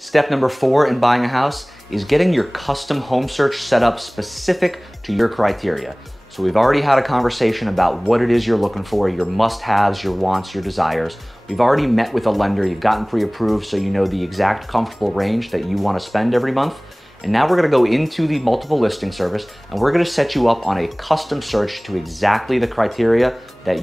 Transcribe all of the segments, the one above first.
Step number four in buying a house is getting your custom home search set up specific to your criteria. So we've already had a conversation about what it is you're looking for, your must-haves, your wants, your desires. We've already met with a lender, you've gotten pre-approved so you know the exact comfortable range that you wanna spend every month. And now we're gonna go into the multiple listing service and we're gonna set you up on a custom search to exactly the criteria that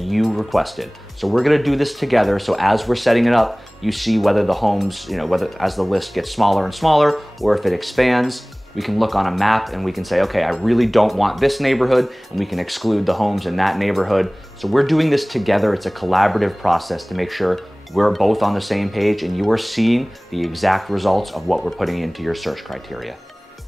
you requested. So we're gonna do this together. So as we're setting it up, you see whether the homes, you know, whether as the list gets smaller and smaller or if it expands, we can look on a map and we can say, okay, I really don't want this neighborhood and we can exclude the homes in that neighborhood. So we're doing this together. It's a collaborative process to make sure we're both on the same page and you are seeing the exact results of what we're putting into your search criteria.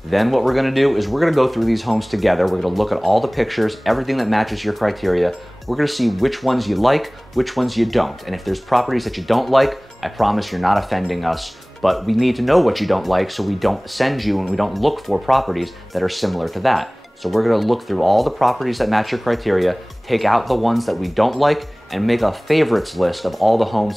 Then what we're gonna do is we're gonna go through these homes together. We're gonna look at all the pictures, everything that matches your criteria. We're gonna see which ones you like, which ones you don't. And if there's properties that you don't like, I promise you're not offending us but we need to know what you don't like so we don't send you and we don't look for properties that are similar to that. So we're gonna look through all the properties that match your criteria, take out the ones that we don't like, and make a favorites list of all the homes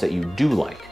that you do like.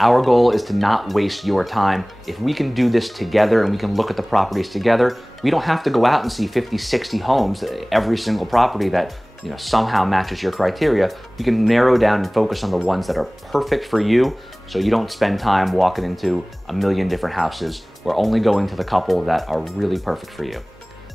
Our goal is to not waste your time. If we can do this together and we can look at the properties together, we don't have to go out and see 50, 60 homes, every single property that you know, somehow matches your criteria. We can narrow down and focus on the ones that are perfect for you so you don't spend time walking into a million different houses. We're only going to the couple that are really perfect for you.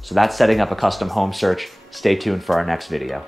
So that's setting up a custom home search. Stay tuned for our next video.